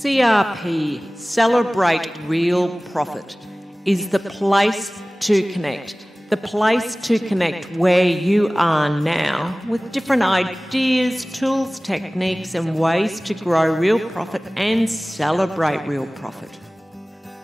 CRP, Celebrate Real Profit, is the place to connect. The place to connect where you are now with different ideas, tools, techniques, and ways to grow real profit and celebrate real profit.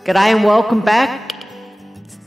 G'day and welcome back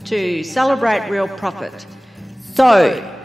to Celebrate Real Profit. So,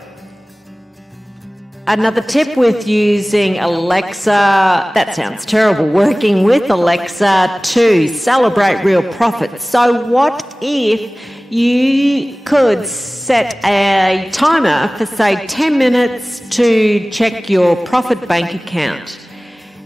Another tip with using Alexa, that sounds terrible, working with Alexa to celebrate real profits. So, what if you could set a timer for, say, 10 minutes to check your profit bank account?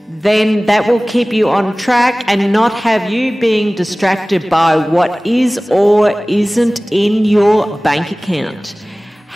Then that will keep you on track and not have you being distracted by what is or isn't in your bank account.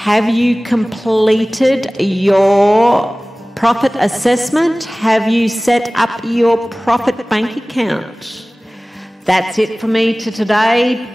Have you completed your profit assessment? Have you set up your profit bank account? That's it for me to today.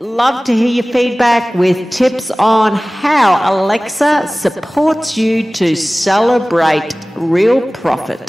Love to hear your feedback with tips on how Alexa supports you to celebrate real profit.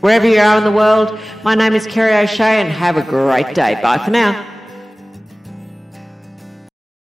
Wherever you are in the world, my name is Kerri O'Shea and have a great day. Bye for now.